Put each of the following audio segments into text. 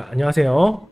자, 안녕하세요.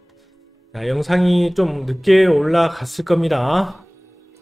자, 영상이 좀 늦게 올라갔을 겁니다.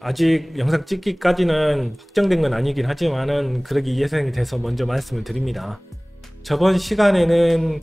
아직 영상 찍기까지는 확정된 건 아니긴 하지만은 그러기 예상이 돼서 먼저 말씀을 드립니다. 저번 시간에는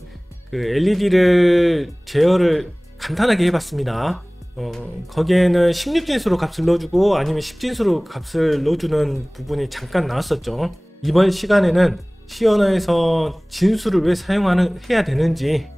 그 LED를 제어를 간단하게 해봤습니다. 어, 거기에는 16진수로 값을 넣어주고 아니면 10진수로 값을 넣어주는 부분이 잠깐 나왔었죠. 이번 시간에는 시언어에서 진수를 왜 사용하는 해야 되는지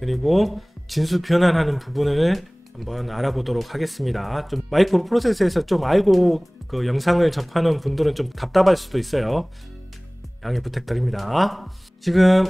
그리고 진수 변환하는 부분을 한번 알아보도록 하겠습니다. 좀 마이크로 프로세스에서 좀 알고 그 영상을 접하는 분들은 좀 답답할 수도 있어요. 양해 부탁드립니다. 지금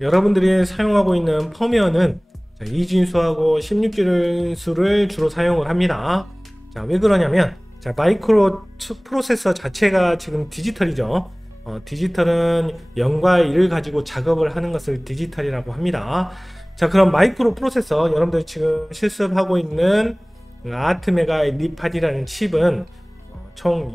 여러분들이 사용하고 있는 펌웨어는 2진수하고 16진수를 주로 사용을 합니다. 자, 왜 그러냐면 자, 마이크로 프로세서 자체가 지금 디지털이죠. 어, 디지털은 0과 1을 가지고 작업을 하는 것을 디지털이라고 합니다. 자, 그럼 마이크로 프로세서 여러분들 지금 실습하고 있는 아트메가 리팟이라는 칩은 어, 총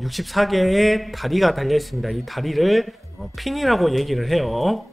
64개의 다리가 달려 있습니다. 이 다리를 어, 핀이라고 얘기를 해요.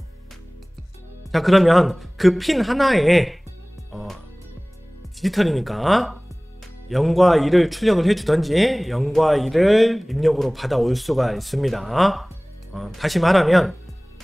자, 그러면 그 핀 하나에 어, 디지털이니까 0과 1을 출력을 해주던지 0과 1을 입력으로 받아올 수가 있습니다. 어, 다시 말하면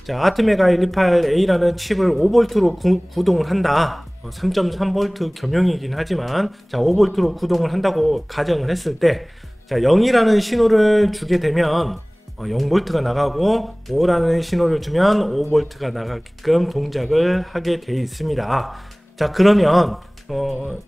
자, 아트메가 128A라는 칩을 5V로 구, 구동을 한다. 어, 3.3V 겸용이긴 하지만 자, 5V로 구동을 한다고 가정을 했을 때 자, 0이라는 신호를 주게 되면 어, 0V가 나가고 5라는 신호를 주면 5V가 나가게끔 동작을 하게 되어 있습니다. 자, 그러면 어,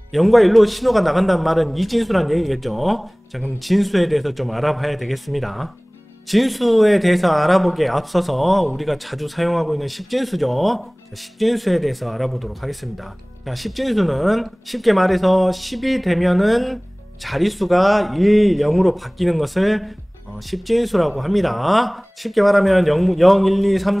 0과 1로 신호가 나간다는 말은 이진수란 얘기겠죠. 자, 그럼 진수에 대해서 좀 알아봐야 되겠습니다. 진수에 대해서 알아보기에 앞서서 우리가 자주 사용하고 있는 십진수죠. 자, 십진수에 대해서 알아보도록 하겠습니다. 자, 십진수는 쉽게 말해서 10이 되면은 자릿수가 1, 0으로 바뀌는 것을 어, 십진수라고 합니다. 쉽게 말하면 0, 0, 1, 2, 3,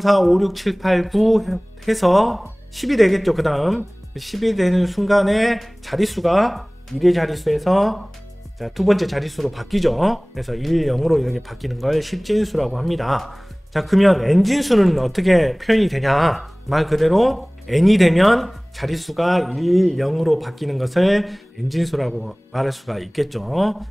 4, 5, 6, 7, 8, 9 해서 10이 되겠죠. 그 다음 10이 되는 순간에 자릿수가 1의 자릿수에서 자, 두 번째 자릿수로 바뀌죠. 그래서 1, 0으로 이렇게 바뀌는 걸 10진수라고 합니다. 자, 그러면 n진수는 어떻게 표현이 되냐? 말 그대로 n이 되면 자릿수가 1, 0으로 바뀌는 것을 n진수라고 말할 수가 있겠죠.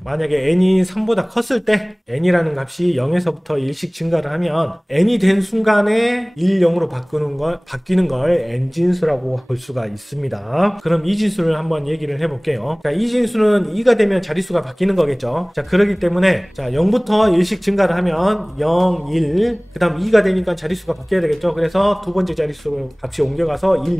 만약에 n이 3보다 컸을 때 n이라는 값이 0에서부터 1씩 증가를 하면 n이 된 순간에 1, 0으로 바꾸는 걸, 바뀌는 걸 n진수라고 볼 수가 있습니다. 그럼 이 진수를 한번 얘기를 해볼게요. 자, 이 진수는 2가 되면 자릿수가 바뀌는 거겠죠. 자, 그렇기 때문에 자, 0부터 1씩 증가를 하면 0, 1, 그 다음 2가 되니까 자릿수가 바뀌어야 되겠죠. 그래서 두 번째 자릿수로 값이 옮겨가서 1,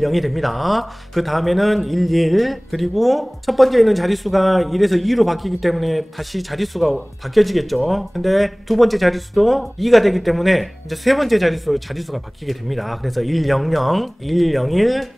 0이 됩니다. 그 다음에는 1, 1 그리고 첫 번째 있는 자릿수가 1에서 2로 바뀌기 때문에 다시 자릿수가 바뀌어지겠죠. 근데 두 번째 자릿수도 2가 되기 때문에 이제 세 번째 자릿수 자릿수가 바뀌게 됩니다. 그래서 1, 0, 0, 1, 0, 1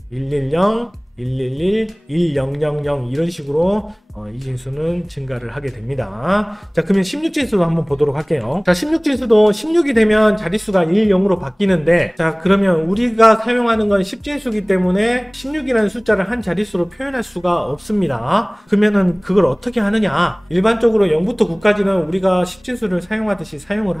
1, 1, 0 111, 1000 이런 식으로 어, 이 진수는 증가를 하게 됩니다. 자, 그러면 16진수도 한번 보도록 할게요. 자, 16진수도 16이 되면 자릿수가 1, 0으로 바뀌는데 자, 그러면 우리가 사용하는 건 10진수기 때문에 16이라는 숫자를 한 자릿수로 표현할 수가 없습니다. 그러면은 그걸 어떻게 하느냐? 일반적으로 0부터 9까지는 우리가 10진수를 사용하듯이 사용을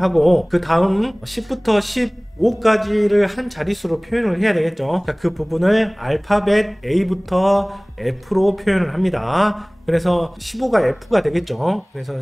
하고 그 다음 10부터 15까지를 한 자릿수로 표현을 해야 되겠죠. 자, 그 부분을 알파벳 A부터 F로 표현을 합니다. 그래서 15가 F가 되겠죠. 그래서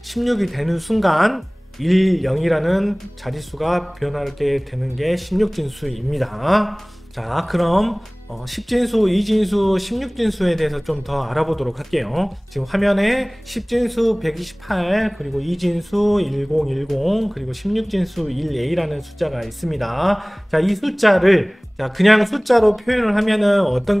16이 되는 순간 1, 0이라는 자릿수가 변하게 되는 게 16진수입니다. 자, 그럼 어, 10진수, 2진수, 16진수에 대해서 좀 더 알아보도록 할게요. 지금 화면에 10진수 128, 그리고 2진수 1010, 그리고 16진수 1A라는 숫자가 있습니다. 자, 이 숫자를 자, 그냥 숫자로 표현을 하면은 어떤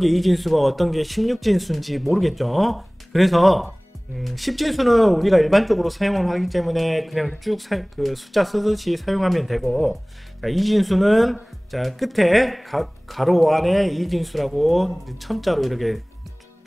게 2진수가 어떤 게 16진수인지 모르겠죠. 그래서 음, 10진수는 우리가 일반적으로 사용을 하기 때문에 그냥 쭉그 숫자 쓰듯이 사용하면 되고 자, 이진수는 자 끝에 가, 가로 안에 이진수라고 첨자로 이렇게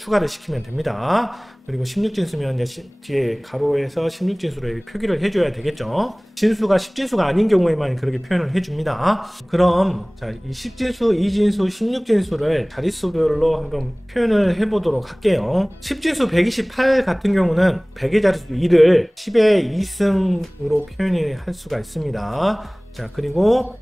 추가를 시키면 됩니다. 그리고 16진수면 이제 뒤에 가로에서 16진수로 표기를 해줘야 되겠죠. 진수가 10진수가 아닌 경우에만 그렇게 표현을 해줍니다. 그럼 자, 이 10진수, 2진수, 16진수를 자릿수별로 한번 표현을 해보도록 할게요. 10진수 128 같은 경우는 100의 자릿수 1을 10의 2승으로 표현할 수가 있습니다. 자, 그리고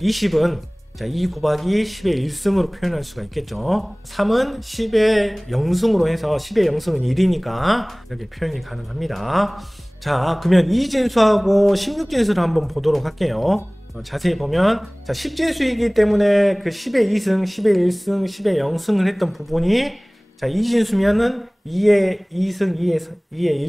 20은 자, 2 곱하기 10의 1승으로 표현할 수가 있겠죠. 3은 10의 0승으로 해서 10의 0승은 1이니까 이렇게 표현이 가능합니다. 자, 그러면 이진수하고 16진수를 한번 보도록 할게요. 어, 자세히 보면 자 10진수이기 때문에 그 10의 2승, 10의 1승, 10의 0승을 했던 부분이 자 이진수면은 2의 2승, 2의, 2의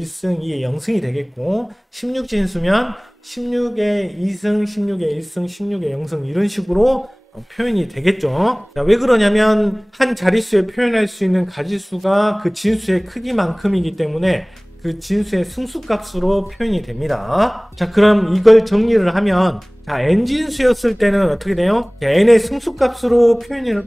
1승, 2의 0승이 되겠고 16진수면 16의 2승, 16의 1승, 16의 0승 이런 식으로 어, 표현이 되겠죠. 자, 왜 그러냐면 한 자릿수에 표현할 수 있는 가지수가 그 진수의 크기만큼이기 때문에 그 진수의 승수값으로 표현이 됩니다. 자, 그럼 이걸 정리를 하면 자, n진수였을 때는 어떻게 돼요? n의 승수값으로 표현을,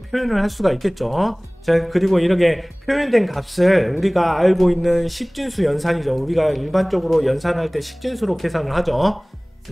표현을 할 수가 있겠죠. 자, 그리고 이렇게 표현된 값을 우리가 알고 있는 10진수 연산이죠. 우리가 일반적으로 연산할 때 10진수로 계산을 하죠.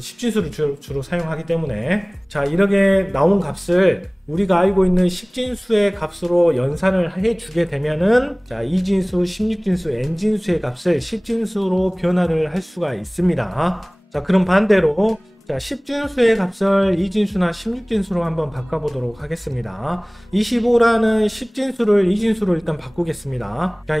10진수를 주로, 주로, 사용하기 때문에 자 이렇게 나온 값을 우리가 알고 있는 10진수의 값으로 연산을 해주게 되면은 자 2진수, 16진수, n진수의 값을 10진수로 변화를 할 수가 있습니다. 자 그럼 반대로 자, 10진수의 값을 2진수나 16진수로 한번 바꿔보도록 하겠습니다. 25라는 10진수를 2진수로 일단 바꾸겠습니다. 자,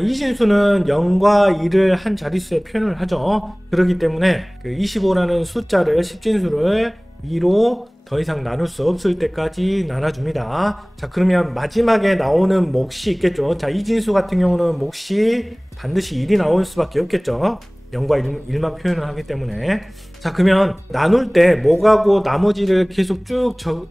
2진수는 0과 2를 한 자릿수에 표현을 하죠. 그렇기 때문에 그 25라는 숫자를 10진수를 2로 더 이상 나눌 수 없을 때까지 나눠줍니다. 자, 그러면 마지막에 나오는 몫이 있겠죠. 자, 2진수 같은 경우는 몫이 반드시 1이 나올 수밖에 없겠죠. 0과 1, 만 표현을 하기 때문에. 자 그러면 나눌 때 뭐가고 나머지를 계속 쭉 적,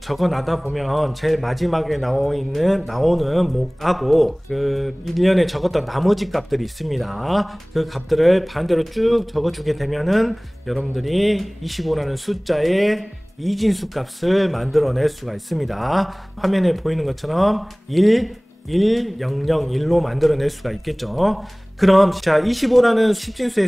적어 놔다 보면 제일 마지막에 나오 있는 나오는 목하고 그 1년에 적었던 나머지 값들이 있습니다. 그 값들을 반대로 쭉 적어 주게 되면은 여러분들이 25라는 숫자의 이진수 값을 만들어낼 수가 있습니다. 화면에 보이는 것처럼 1 1, 0, 0, 1로 만들어낼 수가 있겠죠. 그럼 자 25라는 10진수의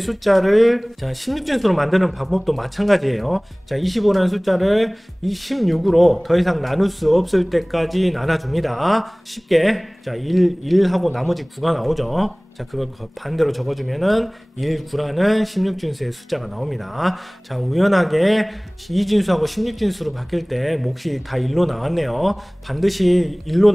숫자를 자 16진수로 만드는 방법도 마찬가지예요. 자 25라는 숫자를 16으로 더 이상 나눌 수 없을 때까지 나눠줍니다. 쉽게 자 1, 1하고 나머지 9가 나오죠. 자, 그걸 반대로 적어주면은 1, 9라는 16진수의 숫자가 나옵니다. 자, 우연하게 2진수하고 16진수로 바뀔 때 몫이 다 1로 나왔네요. 반드시 1로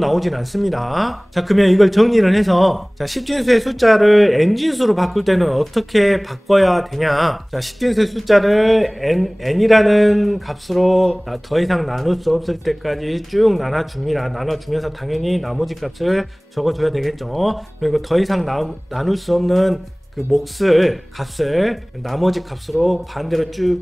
나오진 않습니다. 자, 그러면 이걸 정리를 해서 자, 10진수의 숫자를 n진수로 바꿀 때는 어떻게 바꿔야 되냐? 자, 10진수의 숫자를 n, n이라는 값으로 더 이상 나눌 수 없을 때까지 쭉 나눠줍니다. 나눠주면서 당연히 나머지 값을 적어줘야 되겠죠. 그리고 더 이상 나, 나눌 수 없는 그 몫을 값을 나머지 값으로 반대로 쭉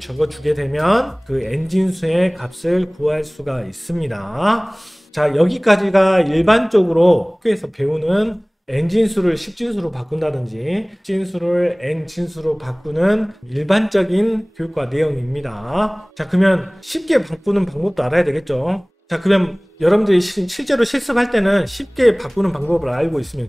적어주게 되면 그 엔진수의 값을 구할 수가 있습니다. 자 여기까지가 일반적으로 학교에서 배우는 n진수를 10진수로 바꾼다든지 진수를 n진수로 바꾸는 일반적인 교육과 내용입니다. 자 그러면 쉽게 바꾸는 방법도 알아야 되겠죠. 자 그럼 여러분들이 시, 실제로 실습할 때는 쉽게 바꾸는 방법을 알고 있으면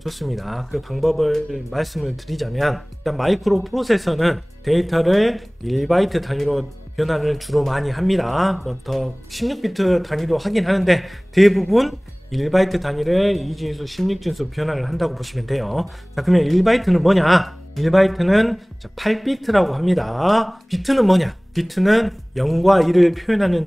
좋습니다. 그 방법을 말씀을 드리자면 일단 마이크로 프로세서는 데이터를 1바이트 단위로 변환을 주로 많이 합니다. 뭐 더 16비트 단위로 하긴 하는데 대부분 1바이트 단위를 2진수, 16진수 변환을 한다고 보시면 돼요. 자, 그러면 1바이트는 뭐냐? 1바이트는 8비트라고 합니다. 비트는 뭐냐? 비트는 0과 1을 표현하는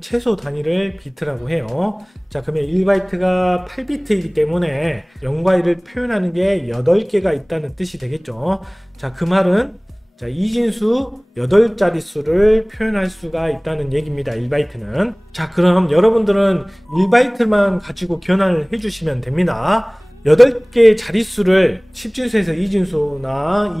최소 단위를 비트라고 해요. 자, 그러면 1바이트가 8비트이기 때문에 0과 1을 표현하는 게 8개가 있다는 뜻이 되겠죠. 자, 그 말은 자, 이진수 8자릿수를 표현할 수가 있다는 얘기입니다. 1바이트는. 자, 그럼 여러분들은 1바이트만 가지고 변환을 해주시면 됩니다. 8개의 자릿수를 10진수에서 2진수나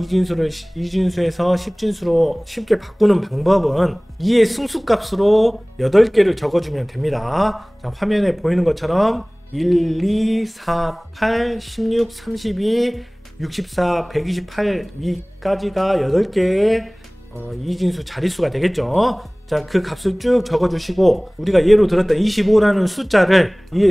2진수를 2진수에서 10진수로 쉽게 바꾸는 방법은 2의 승수값으로 8개를 적어주면 됩니다. 자, 화면에 보이는 것처럼 1, 2, 4, 8, 16, 32, 64, 128 위까지가 8개의 어, 이진수 자릿수가 되겠죠. 자, 그 값을 쭉 적어주시고, 우리가 예로 들었던 25라는 숫자를 이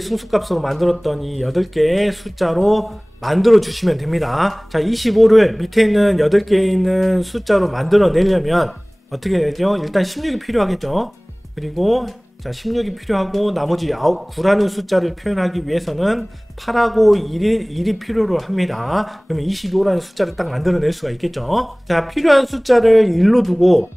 승수값으로 만들었던 이 8개의 숫자로 만들어 주시면 됩니다. 자, 25를 밑에 있는 8개에 있는 숫자로 만들어 내려면 어떻게 되죠? 일단 16이 필요하겠죠. 그리고 자, 16이 필요하고 나머지 9라는 숫자를 표현하기 위해서는 8하고 1이, 1이 필요로 합니다. 그러면 25라는 숫자를 딱 만들어낼 수가 있겠죠. 자, 필요한 숫자를 1로 두고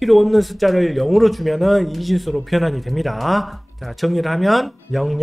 필요 없는 숫자를 0으로 주면은 이진수로 변환이 됩니다. 자, 정리를 하면 000,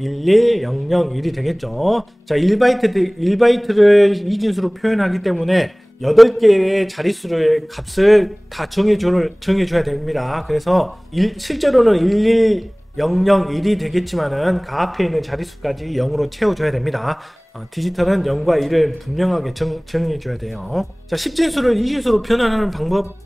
11, 001이 되겠죠. 자, 1바이트, 1바이트를 이진수로 표현하기 때문에 8개의 자릿수의 값을 다 정해줘, 정해줘야 됩니다. 그래서 일, 실제로는 11, 001이 되겠지만은 그 앞에 있는 자릿수까지 0으로 채워줘야 됩니다. 어, 디지털은 0과 1을 분명하게 정, 정해줘야 돼요. 자, 10진수를 2진수로 변환하는 방법,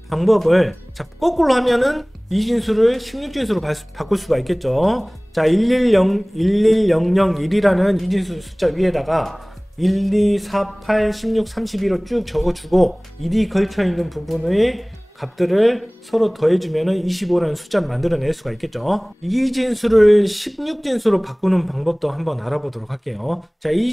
방법을 자, 거꾸로 하면은 2진수를 16진수로 바, 바꿀 수가 있겠죠. 자, 110, 11001이라는 2진수 숫자 위에다가 1, 2, 4, 8, 16, 32로 쭉 적어주고 1이 걸쳐 있는 부분의 값들을 서로 더해주면 25라는 숫자를 만들어낼 수가 있겠죠. 이 진수를 16진수로 바꾸는 방법도 한번 알아보도록 할게요. 자, 이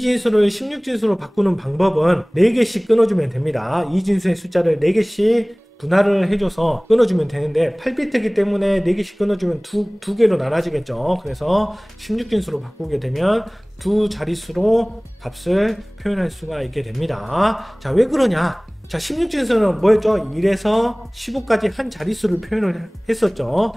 진수를 16진수로 바꾸는 방법은 4개씩 끊어주면 됩니다. 이 진수의 숫자를 4개씩 분할을 해줘서 끊어주면 되는데 8비트이기 때문에 4개씩 끊어주면 두, 두 개로 나눠지겠죠. 그래서 16진수로 바꾸게 되면 두 자릿수로 값을 표현할 수가 있게 됩니다. 자, 왜 그러냐? 자, 16진수는 뭐였죠? 1에서 15까지 한 자릿수를 표현을 했었죠.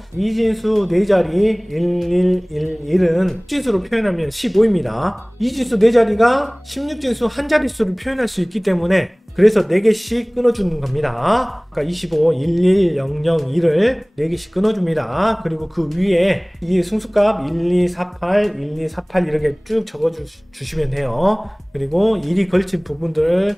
이 진수 4자리 1111은 진수로 표현하면 15입니다. 이 진수 4자리가 16진수 한 자릿수를 표현할 수 있기 때문에 그래서 4개씩 끊어주는 겁니다. 그러니까 25, 11, 00, 1을 4개씩 끊어줍니다. 그리고 그 위에 이 승수값 1248, 1248 이렇게 쭉 적어주시면 돼요. 그리고 1이 걸친 부분들을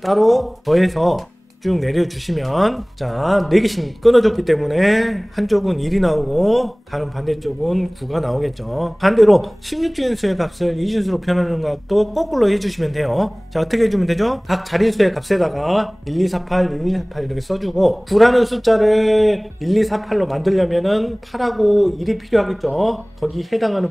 따로 더해서 쭉 내려주시면 자 4개씩 끊어졌기 때문에 한쪽은 1이 나오고 다른 반대쪽은 9가 나오겠죠. 반대로 16진수의 값을 2진수로 변하는 것도 거꾸로 해주시면 돼요. 자 어떻게 해주면 되죠? 각 자릿수의 값에다가 1248 1248 이렇게 써주고 9라는 숫자를 1248로 만들려면은 8하고 1이 필요하겠죠? 거기 해당하는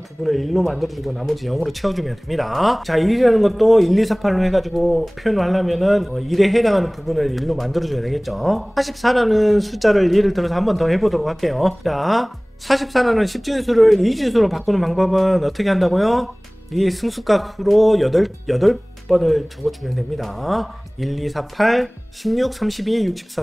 부분을 1로 만들어주고 나머지 0으로 채워주면 됩니다. 자 1이라는 것도 1248로 해가지고 표현을 하려면은 1에 어, 해당하는 부분을 1로 만들어줘야 되겠죠. 44라는 숫자를 예를 들어서 한 번 더 해보도록 할게요. 자 44라는 10진수를 2진수로 바꾸는 방법은 어떻게 한다고요? 이 승수값으로 8, 8번을 적어주면 됩니다. 1, 2, 4, 8, 16, 32, 64,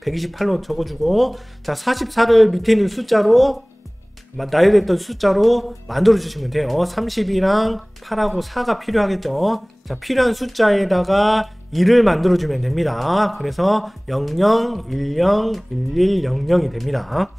128로 적어주고 자 44를 밑에 있는 숫자로 나열했던 숫자로 만들어 주시면 돼요. 30이랑 8하고 4가 필요하겠죠? 자 필요한 숫자에다가 2를 만들어 주면 됩니다 그래서 00, 10, 11, 00이 됩니다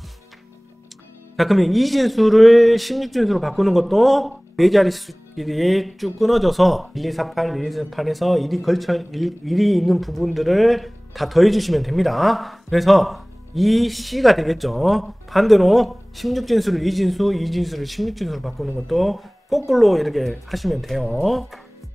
자 그러면 이 진수를 16진수로 바꾸는 것도 네 자릿수끼리 쭉 끊어져서 1, 2, 4, 8, 1, 2, 4, 8에서 1이 걸쳐 1, 1이 있는 부분들을 다 더해 주시면 됩니다 그래서 이 C가 되겠죠. 반대로 16진수를 2진수, 2진수를 16진수로 바꾸는 것도 거꾸로 이렇게 하시면 돼요.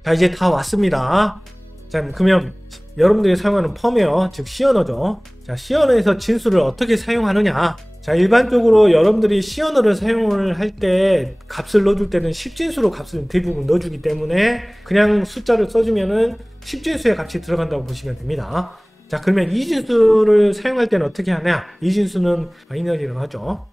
자, 이제 다 왔습니다. 자, 그러면 여러분들이 사용하는 펌웨어, 즉 시언어죠. 자, 시언어에서 진수를 어떻게 사용하느냐. 자, 일반적으로 여러분들이 시언어를 사용을 할 때 값을 넣어줄 때는 10진수로 값을 대부분 넣어주기 때문에 그냥 숫자를 써주면은 10진수의 값이 들어간다고 보시면 됩니다. 자 그러면 이진수를 사용할 때는 어떻게 하냐 이진수는 바이너리라고 하죠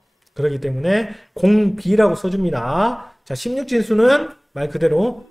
그렇기 때문에 0b라고 써줍니다 자 16진수는 말 그대로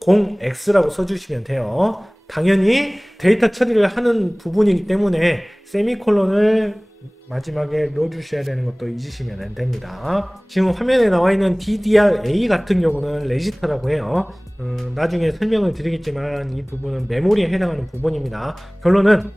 0x라고 어, 써주시면 돼요 당연히 데이터 처리를 하는 부분이기 때문에 세미콜론을 마지막에 넣어주셔야 되는 것도 잊으시면 안 됩니다. 지금 화면에 나와 있는 DDR-A 같은 경우는 레지스터라고 해요. 음, 나중에 설명을 드리겠지만 이 부분은 메모리에 해당하는 부분입니다. 결론은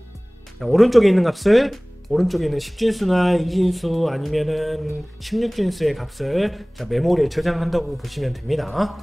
오른쪽에 있는 값을 오른쪽에 있는 10진수나 2진수 아니면은 16진수의 값을 자, 메모리에 저장한다고 보시면 됩니다.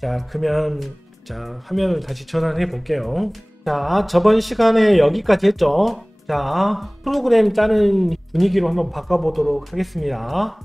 자, 그러면 자, 화면을 다시 전환해 볼게요. 자, 저번 시간에 여기까지 했죠. 자, 프로그램 짜는 분위기로 한번 바꿔보도록 하겠습니다.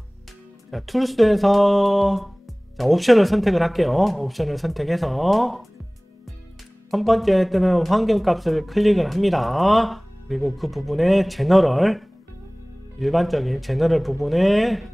자, 툴스에서 자, 옵션을 선택을 할게요. 옵션을 선택해서 첫 번째 뜨는 환경값을 클릭을 합니다. 그리고 그 부분에 제너럴 일반적인 제너럴 부분에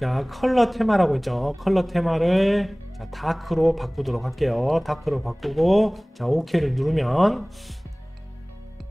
자 컬러 테마라고 있죠. 컬러 테마를 자, 다크로 바꾸도록 할게요. 다크로 바꾸고 자 OK를 누르면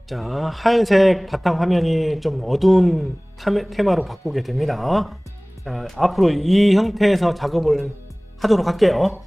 자 하얀색 바탕 화면이 좀 어두운 테마로 바꾸게 됩니다. 자 앞으로 이 형태에서 작업을 하도록 할게요.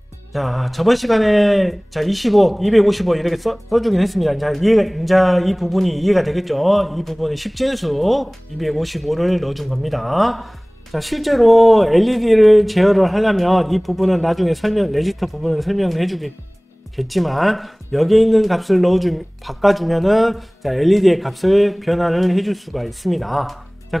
자 저번 시간에 자 25, 255 이렇게 써, 써주긴 했습니다. 이제 이해가 이제 이 부분이 이해가 되겠죠? 이 부분이 10진수 255를 넣어준 겁니다 자, 실제로 LED를 제어를 하려면 이 부분은 나중에 설명, 레지스터 부분은 설명을 해주겠지만 여기에 있는 값을 넣어주, 바꿔주면은 자, LED의 값을 변환을 해줄 수가 있습니다. 자,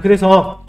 그래서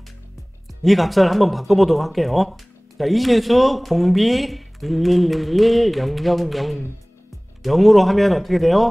이 값을 한번 바꿔보도록 할게요. 자, 이진수 공비 1111000 0으로 하면 어떻게 돼요?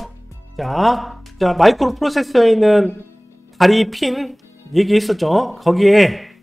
자, 자 마이크로 프로세서에 있는 다리 핀 얘기했었죠. 거기에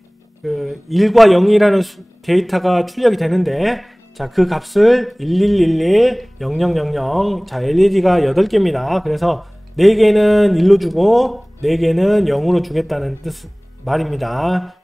그 1과 0이라는 수, 데이터가 출력이 되는데 자, 그 값을 1111 0000 자, LED가 8개입니다. 그래서 4개는 1로 주고 4개는 0으로 주겠다는 뜻 말입니다.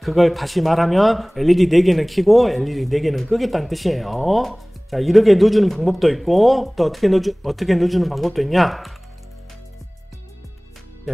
그걸 다시 말하면 LED 4개는 키고 LED 4개는 끄겠다는 뜻이에요. 자, 이렇게 넣어주는 방법도 있고 또 어떻게 넣어주, 어떻게 넣어주는 방법도 있냐?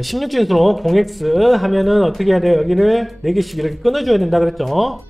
16진수로 0x 하면은 어떻게 해야 돼요? 여기를 4개씩 이렇게 끊어줘야 된다 그랬죠?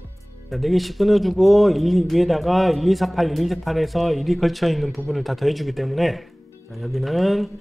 자, 4개씩 끊어주고 1, 2, 위에다가 1, 2, 4, 8, 1, 2, 4, 8에서 1이 걸쳐있는 부분을 다 더해주기 때문에 자, 여기는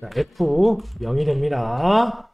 자, F 0이 됩니다.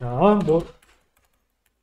자, 뭐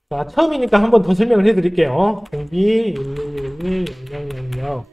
자, 처음이니까 한 번 더 설명을 해드릴게요. 공비 11110000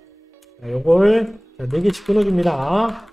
자, 요걸 자, 4개씩 끊어줍니다.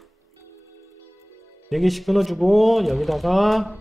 4개씩 끊어주고 여기다가.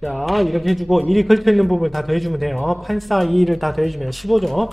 자 이렇게 해주고 1이 걸쳐있는 부분 다 더해주면 돼요. 8, 4, 2를 다 더해주면 15죠.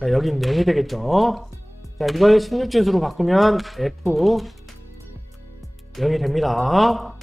자 여긴 0이 되겠죠? 자 이걸 16진수로 바꾸면 F 0이 됩니다.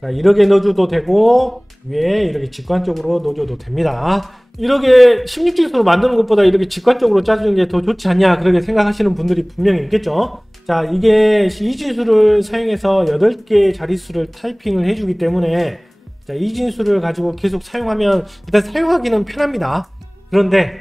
자 이렇게 넣어줘도 되고 위에 이렇게 직관적으로 넣어줘도 됩니다 이렇게 16진수로 만드는 것보다 이렇게 직관적으로 짜주는 게 더 좋지 않냐 그렇게 생각하시는 분들이 분명히 있겠죠? 자 이게 이 진수를 사용해서 8개의 자릿수를 타이핑을 해주기 때문에 자, 이 진수를 가지고 계속 사용하면 일단 사용하기는 편합니다. 그런데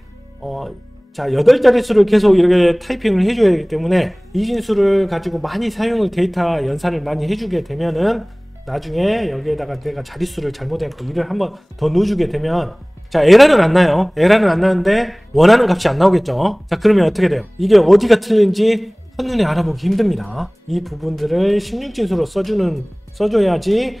어, 자 8자릿수를 계속 이렇게 타이핑을 해줘야 되기 때문에 이 진수를 가지고 많이 사용을 데이터 연산을 많이 해주게 되면은 나중에 여기에다가 내가 자릿수를 잘못했고 이를 한번 더 넣어주게 되면 자 에러는 안 나요. 에러는 안 나는데 원하는 값이 안 나오겠죠. 자 그러면 어떻게 돼요? 이게 어디가 틀린지 한눈에 알아보기 힘듭니다. 이 부분들을 16진수로 써주는 써줘야지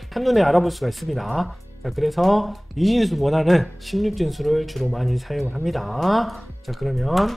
한눈에 알아볼 수가 있습니다. 자 그래서 이진수 원하는 16진수를 주로 많이 사용을 합니다. 자 그러면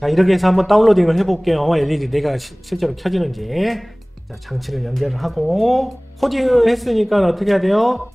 자 이렇게 해서 한번 다운로딩을 해볼게요. LED 내가 시, 실제로 켜지는지. 자 장치를 연결을 하고 코딩을 했으니까 어떻게 해야 돼요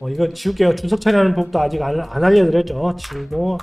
어, 이거 지울게요. 주석 처리하는 법도 아직 안, 안 알려드렸죠. 지우고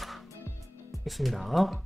했습니다.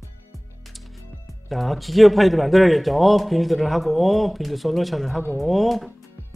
자, 기계어 파일을 만들어야겠죠. build를 하고, build solution을 하고,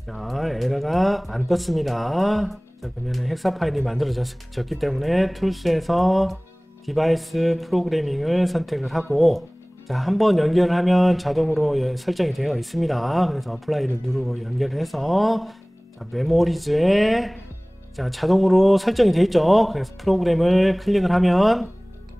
자, 에러가 안 떴습니다. 자, 그러면 hexa 파일이 만들어졌기 때문에 Tools에서 Device Programming을 선택을 하고, 자, 한번 연결을 하면 자동으로 설정이 되어 있습니다. 그래서 Apply를 누르고 연결을 해서, 자, Memories에 자 자동으로 설정이 되어 있죠. 그래서 프로그램을 클릭을 하면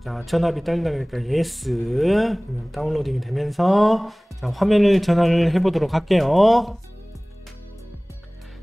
자 전압이 딸린다 그러니까 yes downloading이 되면서 자 화면을 전환을 해 보도록 할게요.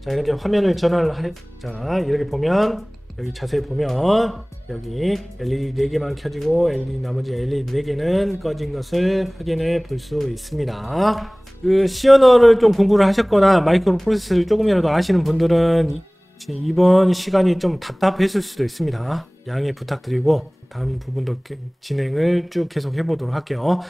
자 이렇게 화면을 전환을 하, 자 이렇게 보면 여기 자세히 보면 여기 LED 4개만 켜지고 LED 나머지 LED 4개는 꺼진 것을 확인해 볼 수 있습니다. 그 시어너를 좀 공부를 하셨거나 마이크로 프로세스를 조금이라도 아시는 분들은 이번 시간이 좀 답답했을 수도 있습니다. 양해 부탁드리고 다음 부분도 진행을 쭉 계속 해보도록 할게요.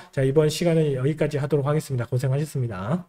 자 이번 시간은 여기까지 하도록 하겠습니다. 고생하셨습니다.